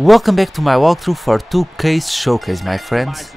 Welcome back to my walkthrough for 2K's Showcase my friends.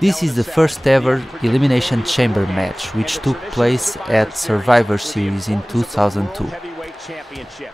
This is the first ever Elimination Chamber match which took place at Survivor Series in 2002.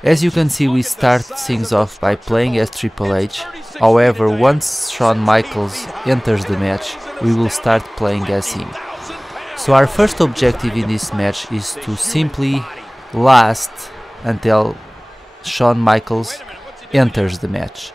As you can see we start things off by playing as Triple H, however once Shawn Michaels enters the match we will start playing as him. So our first objective in this match is to simply last until Shawn Michaels enters the match.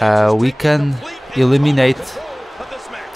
Uh, we can eliminate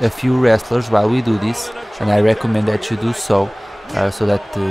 a few wrestlers while we do this and I recommend that you do so uh, so that the,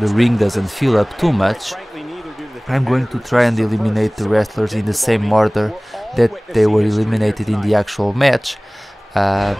the ring doesn't fill up too much. I'm going to try and eliminate the wrestlers in the same order that they were eliminated in the actual match uh,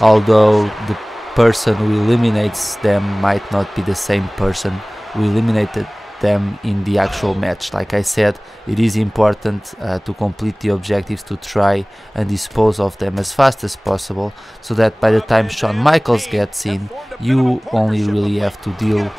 although the person who eliminates them might not be the same person who eliminated them in the actual match. Like I said, it is important uh, to complete the objectives to try and dispose of them as fast as possible so that by the time Shawn Michaels gets in, you only really have to deal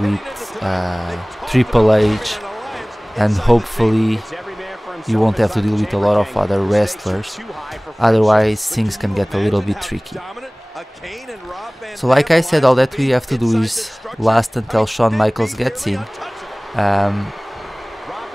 with uh, Triple H and hopefully you won't have to deal with a lot of other wrestlers. Otherwise things can get a little bit tricky. So like I said all that we have to do is last until Shawn Michaels gets in um,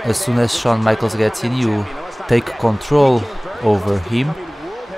as soon as Shawn Michaels gets in you take control over him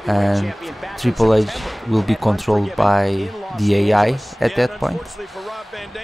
and Triple H will be controlled by the AI at that point.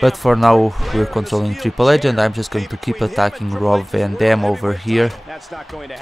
But for now we're controlling Triple H and I'm just going to keep attacking Rob Van Dam over here.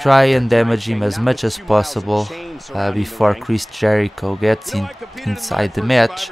Try and damage him as much as possible uh, before Chris Jericho gets in inside the match.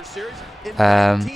Um,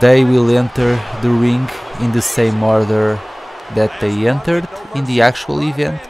they will enter the ring in the same order that they entered in the actual event.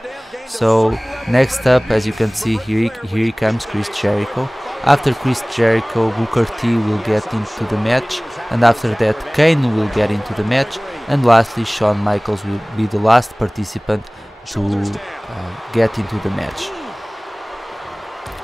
So next up, as you can see here, here comes Chris Jericho. After Chris Jericho, Booker T will get into the match, and after that Kane will get into the match, and lastly Shawn Michaels will be the last participant to uh, get into the match.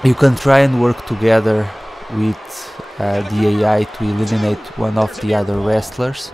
You can try and work together with the AI to eliminate one of the other wrestlers.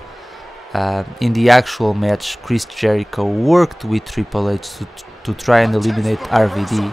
Uh, in the actual match, Chris Jericho worked with Triple H to, to try and eliminate RVD.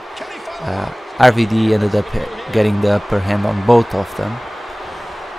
Uh, RVD ended up getting the upper hand on both of them.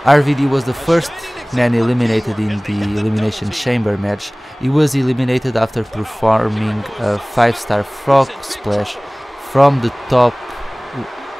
RVD was the first man eliminated in the Elimination Chamber match. He was eliminated after performing a 5-star frog splash from the top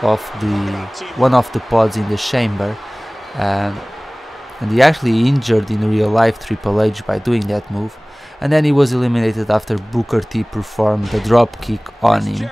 of the one of the pods in the chamber um, and he actually injured in real life Triple H by doing that move and then he was eliminated after Booker T performed the drop kick on him.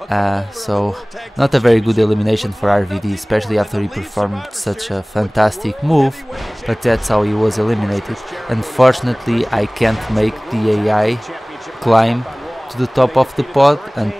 Uh, so not a very good elimination for RVD especially after he performed such a fantastic move but that's how he was eliminated. Unfortunately I can't make the AI climb to the top of the pod and,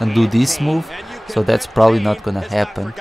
and do this move so that's probably not gonna happen.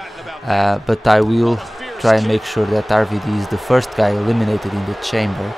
Uh, but I will try and make sure that RVD is the first guy eliminated in the chamber.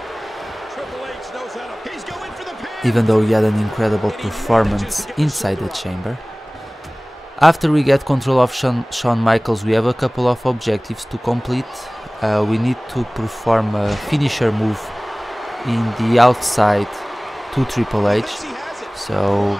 Even though he had an incredible performance inside the chamber. After we get control of Shawn, Shawn Michaels we have a couple of objectives to complete. Uh, we need to perform a finisher move in the outside to Triple H. So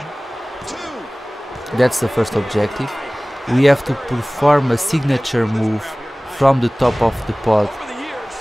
that's the first objective. We have to perform a signature move from the top of the pod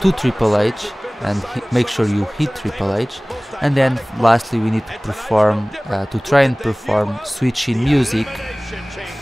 to Triple H and make sure you hit Triple H. And then lastly we need to perform, uh, to try and perform Sweet Chin Music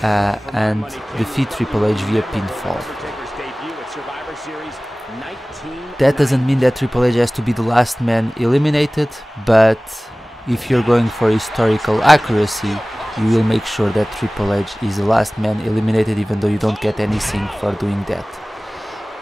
uh, and defeat Triple H via pinfall. That doesn't mean that Triple H has to be the last man eliminated, but if you're going for historical accuracy, you will make sure that Triple H is the last man eliminated even though you don't get anything for doing that.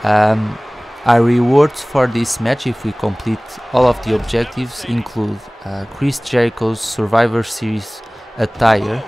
Um, our rewards for this match if we complete all of the objectives include uh, Chris Jericho's Survivor Series attire,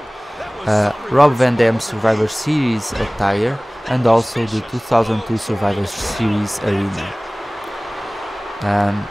uh, Rob Van Dam's Survivor Series attire and also the 2002 Survivor Series arena. Um,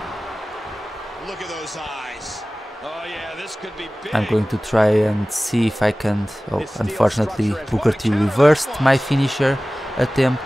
I'm going to try and see if I can... Oh, unfortunately Booker T reversed my finisher attempt.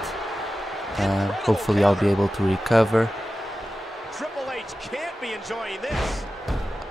Uh, hopefully I'll be able to recover.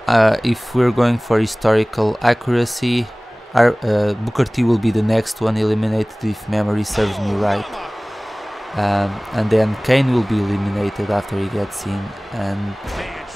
Uh, if we're going for historical accuracy, our, uh, Booker T will be the next one eliminated if memory serves me right. Um, and then Kane will be eliminated after he gets in. And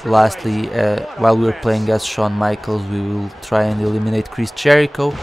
lastly, uh, while we're playing as Shawn Michaels, we will try and eliminate Chris Jericho,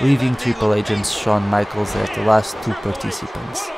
leaving Triple and Shawn Michaels as the last two participants.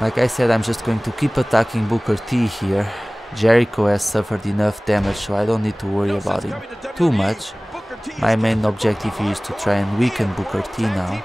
Like I said, I'm just going to keep attacking Booker T here. Jericho has suffered enough damage, so I don't need to worry about him too much. My main objective is to try and weaken Booker T now.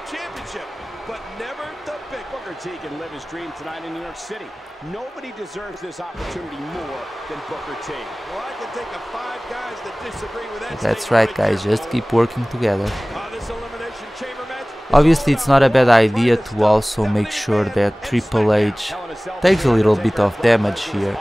T can live his dream tonight in New York City. Nobody deserves this opportunity more than Booker T. Well, I can think of five guys that disagree with that. That's right, guys. Just keep working together. Obviously, it's not a bad idea to also make sure that Triple H takes a little bit of damage here,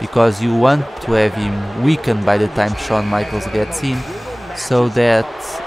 because you want to have him weakened by the time Shawn Michaels gets in, so that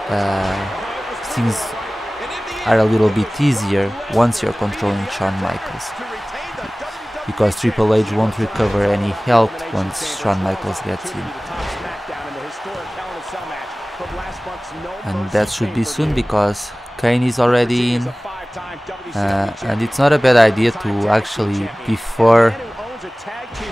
uh, things are a little bit easier once you're controlling Shawn Michaels. Because Triple H won't recover any health once Shawn Michaels gets in. And that should be soon because Kane is already in. Uh, and it's not a bad idea to actually, before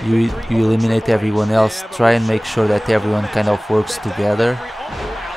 you, you eliminate everyone else, try and make sure that everyone kind of works together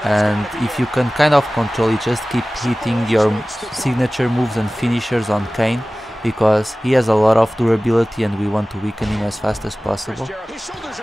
and if you can kind of control it just keep hitting your signature moves and finishers on Kane because he has a lot of durability and we want to weaken him as fast as possible.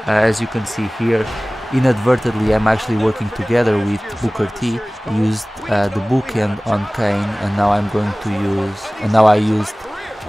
Uh, as you can see here, inadvertently I'm actually working together with Booker T, used uh, the bookend on Kane and now I'm going to use, and now I used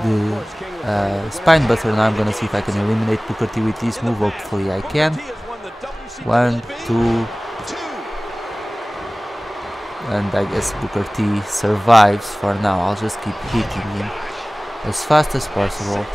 the uh, spine buster now I'm gonna see if I can eliminate Booker T with this move, hopefully I can. One, two, and I guess Booker T survives for now. I'll just keep hitting him as fast as possible.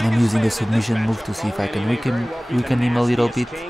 I'm using a submission move to see if I can weaken, weaken him a little bit. But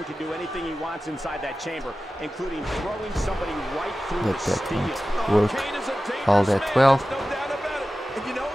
that won't work all that well.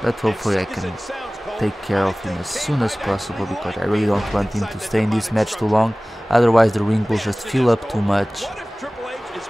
But hopefully I can take care of him as soon as possible because I really don't want him to stay in this match too long otherwise the ring will just fill up too much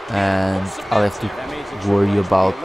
and I'll have to worry about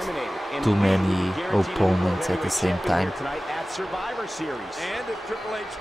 too many opponents at the same time.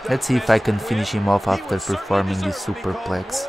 Let's see if I can finish him off after performing this superplex.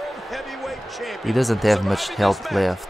He doesn't have much health left,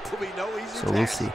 so we'll see.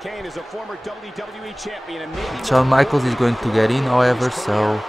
Kane is a former WWE champion and maybe Shawn Michaels is going to get in, however, so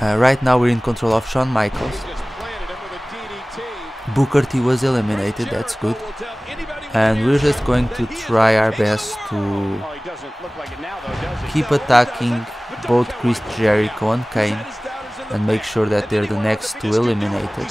uh, right now we're in control of Shawn Michaels. Booker T was eliminated, that's good. And we're just going to try our best to keep attacking both Chris Jericho and Kane and make sure that they're the next to eliminated.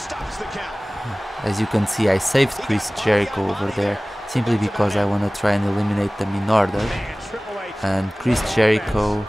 As you can see I saved Chris Jericho over there simply because I want to try and eliminate them in order and Chris Jericho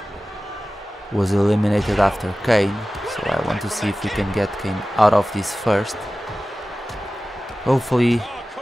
was eliminated after Kane so I want to see if we can get Kane out of this first. Hopefully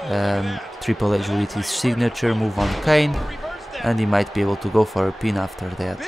um, Triple H will hit his signature move on Kane and he might be able to go for a pin after that.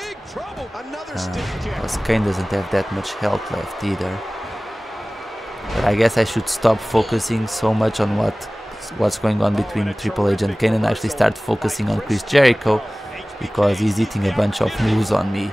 Uh, because Kane doesn't have that much health left either. But I guess I should stop focusing so much on what what's going on between Triple H and Kane and actually start focusing on Chris Jericho because he's eating a bunch of moves on me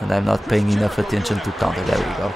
and I'm not paying enough attention to counter. There we go.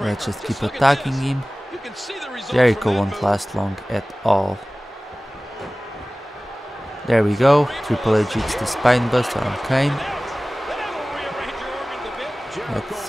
Let's just keep attacking him. Jericho won't last long at all. There we go. Triple H hits the spine buster on Kane.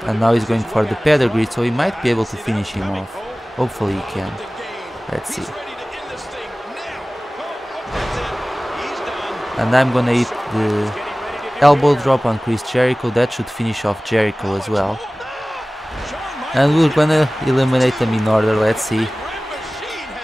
and now he's going for the pedigree, so he might be able to finish him off. Hopefully he can. Let's see. And I'm gonna hit the elbow drop on Chris Jericho. That should finish off Jericho as well. And we're gonna eliminate them in order. Let's see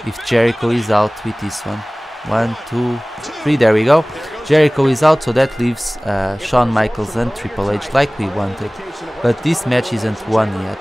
if Jericho is out with this one. One, two, three, there we go. Jericho is out, so that leaves uh, Shawn Michaels and Triple H like we wanted. But this match isn't won yet.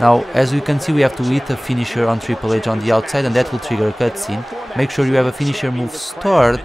Now, as we can see, we have to hit a finisher on Triple H on the outside, and that will trigger a cutscene. make sure you have a finisher move stored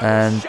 and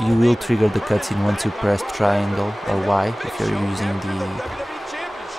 you will trigger the cutscene once you press triangle or Y if you're using the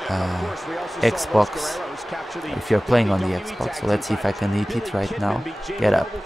uh, Xbox if you're playing on the Xbox. So let's see if I can hit it right now. Get up. Oh.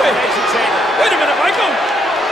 Wait, wait a minute, Michael!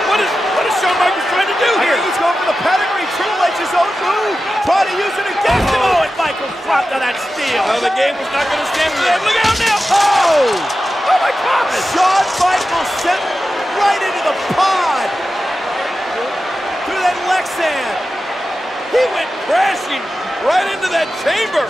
What is, what is Shawn Michaels trying to do here? he's going for the pedigree. Triple H's own move. Trying to use it against him. Oh, and Michaels dropped on that steel. Well, oh, the game was not going to stand for that. Look out now! Oh! Oh my God! Shawn Michaels sent right into the pod. Through that Lexan. Crashing right into that chamber.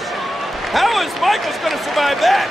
How is Michaels going to survive that?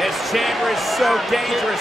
This chamber is so dangerous.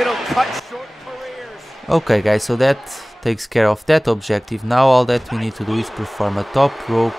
It'll cut short careers. Okay guys, so that takes care of that objective. Now all that we need to do is perform a top rope,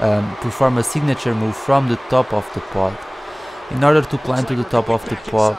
um, perform a signature move from the top of the pod. In order to climb to the top of the pod,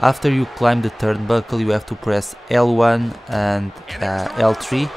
after you climb the turnbuckle you have to press L1 and uh, L3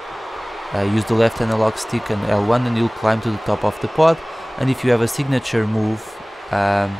uh, use the left analog stick and L1 and you'll climb to the top of the pod. And if you have a signature move um,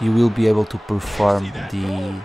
you will be able to perform the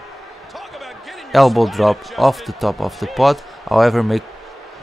elbow drop off the top of the pod. However make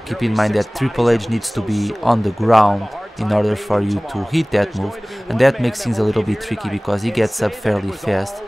keep in mind that Triple H needs to be on the ground in order for you to hit that move. and that makes things a little bit tricky because he gets up fairly fast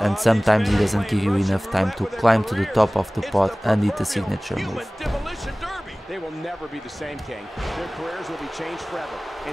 and sometimes he doesn't give you enough time to climb to the top of the pod and hit the signature move.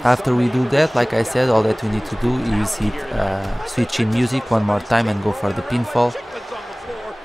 After we do that, like I said, all that we need to do is hit uh, Sweet Chin Music one more time and go for the pinfall.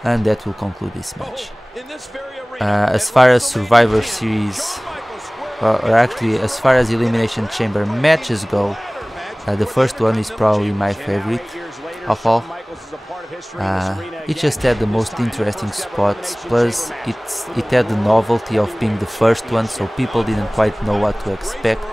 And that will conclude this match. Uh, as far as Survivor Series or actually as far as Elimination Chamber matches go, uh, the first one is probably my favorite of all. Uh, it just had the most interesting spots, plus it's, it had the novelty of being the first one, so people didn't quite know what to expect.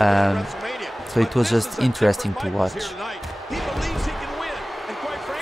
Um, so it was just interesting to watch.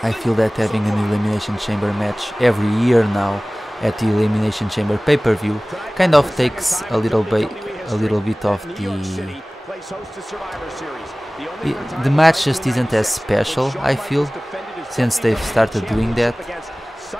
I feel that having an Elimination Chamber match every year now at the Elimination Chamber pay-per-view kind of takes a little bit a little bit of the the match just isn't as special I feel since they've started doing that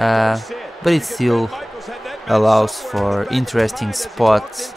uh, but it still allows for interesting spots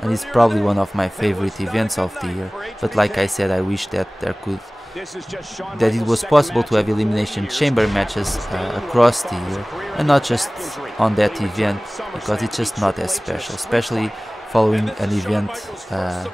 and it's probably one of my favorite events of the year but like I said I wish that there could that it was possible to have elimination chamber matches uh, across the year and not just on that event because it's just not as special, especially following an event uh,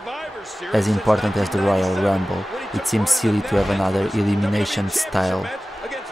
as important as the Royal Rumble. It seems silly to have another elimination style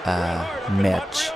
uh, match.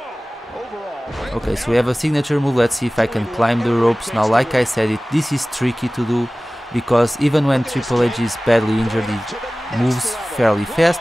Okay, so we have a signature move, let's see if I can climb the ropes. Now, like I said, it, this is tricky to do because even when Triple H is badly injured, he moves fairly fast,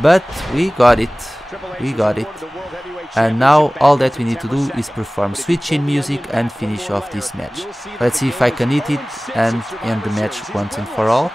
but we got it, we got it. And now all that we need to do is perform Sweet Chin Music and finish off this match. Let's see if I can hit it and end the match once and for all.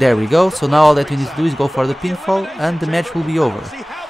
There we go, so now all that we need to do is go for the pinfall and the match will be over.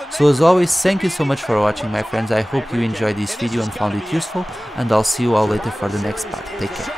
So as always, thank you so much for watching my friends, I hope you enjoyed this video and found it useful, and I'll see you all later for the next part. Take care.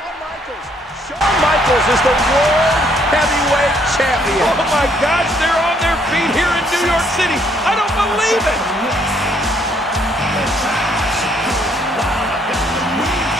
Shawn Michaels is the world heavyweight champion. Oh my gosh, they're on their feet here in New York City. I don't believe it.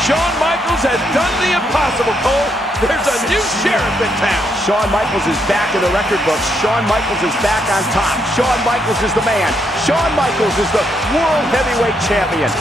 Shawn Michaels has done the impossible, Cole. There's a new sheriff in town. Shawn Michaels is back in the record books. Shawn Michaels is back on top. Shawn Michaels is the man. Shawn Michaels is the World Heavyweight Champion.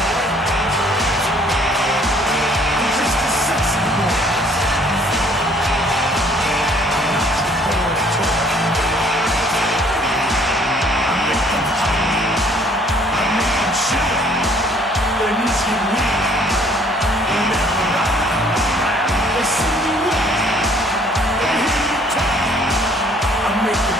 Thank you.